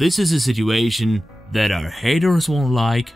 This is a situation that our haters won't like,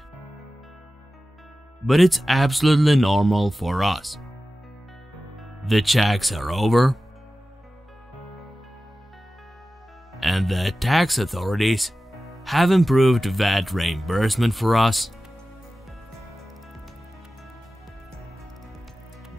but it's absolutely normal for us. The checks are over, and the tax authorities have improved VAT reimbursement for us.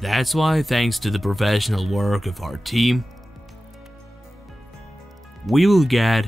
That's why, thanks to the professional work of our team, we will get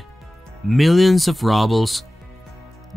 millions of rubles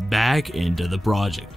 back into the project.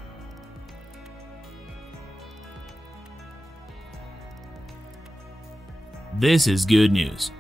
This is good news.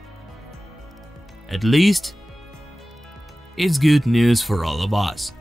At least, it's good news for all of us.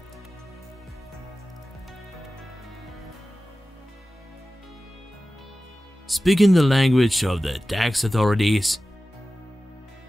Speaking the language of the tax authorities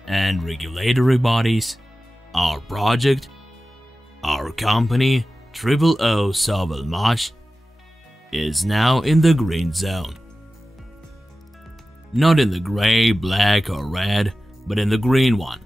and regulatory bodies, our project, our company, Triple O Sovelmash, is now in the green zone. Not in the gray, black, or red, but in the green one.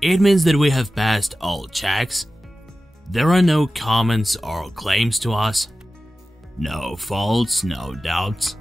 It means that we have passed all checks. There are no comments or claims to us. No faults, no doubts.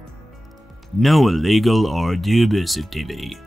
No illegal or dubious activity.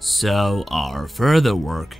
So our further work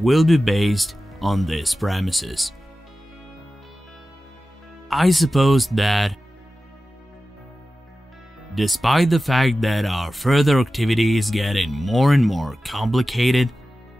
will be based on these premises. I suppose that despite the fact that our further activity is getting more and more complicated,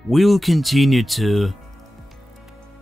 we will continue to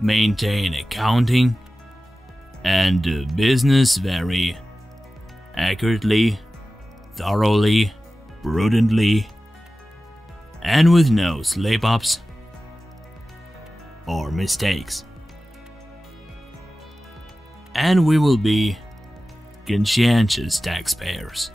maintain accounting and do business very accurately, thoroughly, prudently, and with no slip ups or mistakes. And we will be conscientious taxpayers.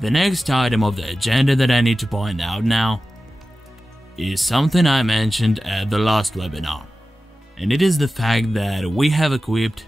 The next item of the agenda that I need to point out now is something I mentioned at the last webinar, and it is the fact that we have equipped,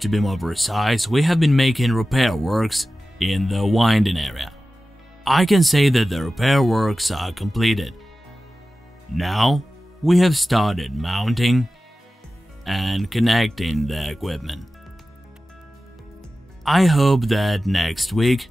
to be more precise, we have been making repair works in the winding area. I can say that the repair works are completed. Now, we have started mounting and connecting the equipment. I hope that next week,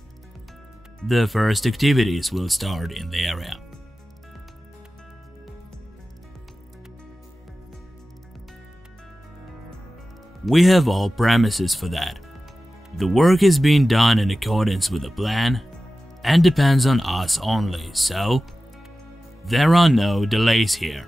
the first activities will start in the area. We have all premises for that. The work is being done in accordance with the plan and depends on us only, so there are no delays here.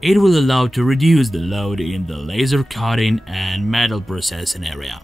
It will allow to reduce the load in the laser cutting and metal processing area,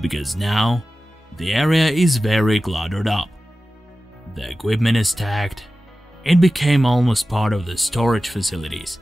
because now the area is very cluttered up. The equipment is stacked, it became almost part of the storage facilities.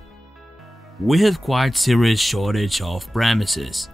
We have quite serious shortage of premises,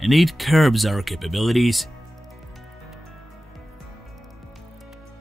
and it curbs our capabilities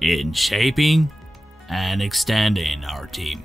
in shaping and extending our team.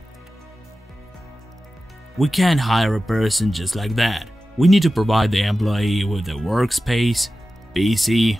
We can't hire a person just like that. We need to provide the employee with a workspace, PC,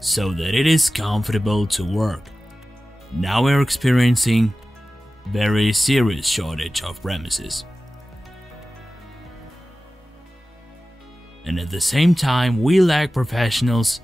so that it is comfortable to work. Now we're experiencing very serious shortage of premises. And at the same time, we lack professionals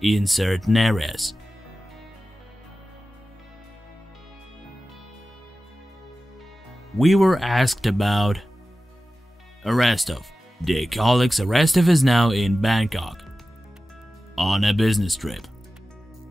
in certain areas. We were asked about Arestov. Dear colleagues, Arestov is now in Bangkok on a business trip.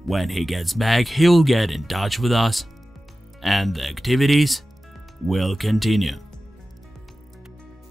When he gets back, he'll get in touch with us and the activities will continue.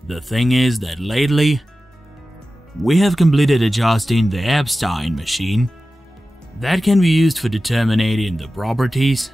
The thing is that lately, we have completed adjusting the Epstein machine that can be used for determining the properties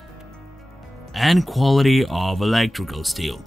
and quality of electrical steel.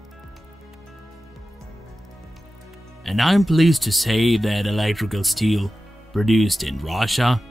And I'm pleased to say that electrical steel produced in Russia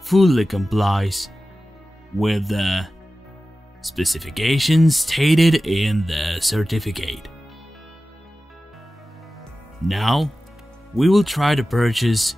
fully complies with the specifications stated in the certificate. Now, we will try to purchase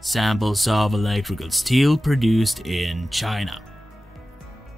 samples of electrical steel produced in China.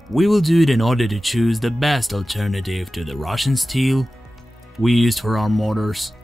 We will do it in order to choose the best alternative to the Russian steel we used for our motors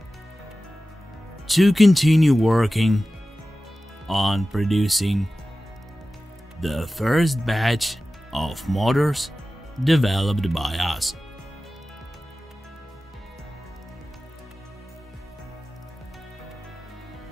to continue working on producing the first batch of motors developed by us.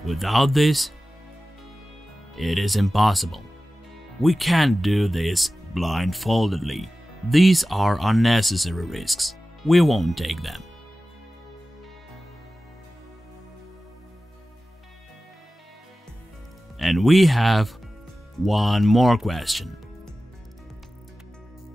Without this, it is impossible. We can't do this blindfoldedly. These are unnecessary risks. We won't take them. And we have one more question.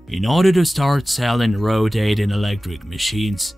In order to start selling rotating electric machines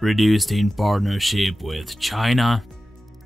produced in partnership with China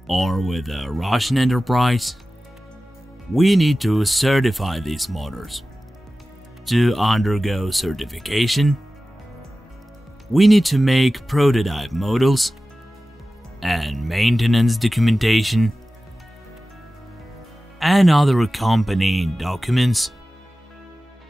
or with a Russian enterprise, we need to certify these motors. To undergo certification, we need to make prototype models and maintenance documentation and other accompanying documents,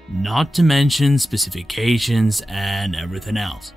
not to mention specifications and everything else.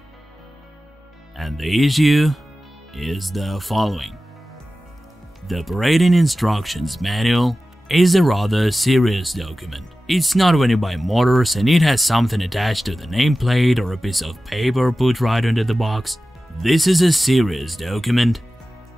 And the issue is the following. The operating instructions manual is a rather serious document. It's not when you buy motors and it has something attached to the nameplate or a piece of paper put right under the box. This is a serious document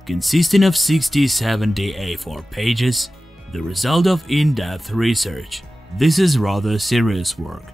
consisting of 60-70 A4 pages the result of in-depth research. This is rather serious work.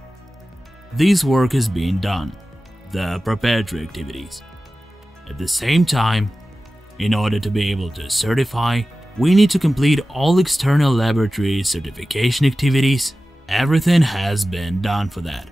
This work is being done, the preparatory activities. At the same time, in order to be able to certify, we need to complete all external laboratory certification activities. Everything has been done for that.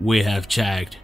We have checked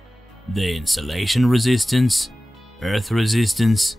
the insulation resistance, earth resistance,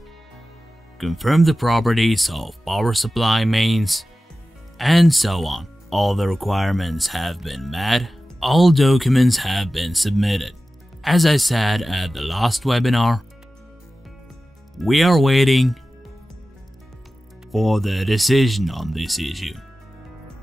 confirmed the properties of power supply mains, and so on. All the requirements have been met, all documents have been submitted. As I said at the last webinar, we are waiting for the decision on this issue.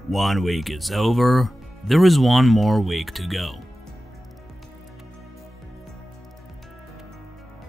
One week is over, there is one more week to go.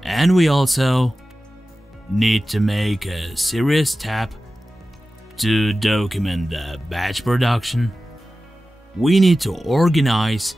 And we also need to make a serious tap to document the batch production, we need to organize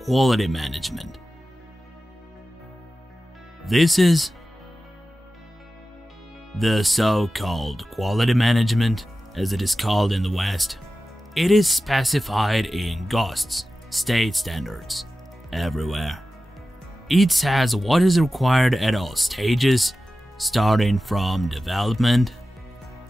quality management. This is the so-called quality management, as it is called in the West. It is specified in GOSTs, state standards, everywhere. It says what is required at all stages, starting from development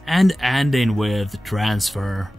and ending with transfer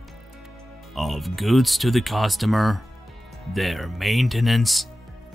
of goods to the customer, their maintenance,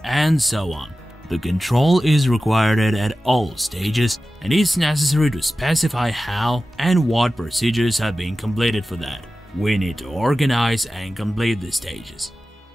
and so on. The control is required at all stages and it's necessary to specify how and what procedures have been completed for that. We need to organize and complete the stages.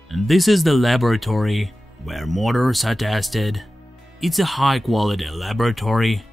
And this is the laboratory where motors are tested. It's a high quality laboratory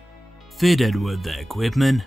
fitted with the equipment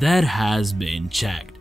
that has been checked.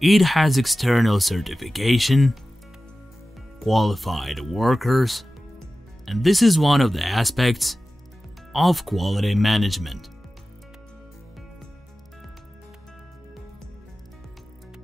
It has external certification, qualified workers, and this is one of the aspects of quality management.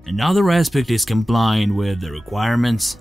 Another aspect is complying with the requirements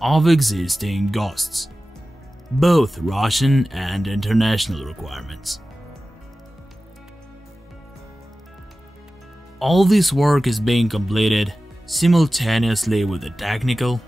of existing GOSTs, both Russian and international requirements. All this work is being completed simultaneously with the technical,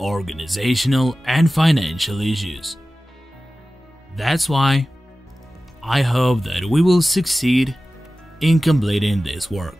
organizational, and financial issues. That's why I hope that we will succeed in completing this work.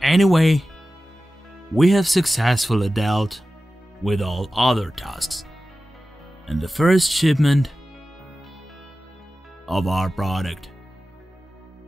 Anyway, we have successfully dealt with all other tasks, and the first shipment of our product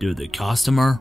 to the customer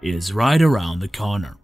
is right around the corner.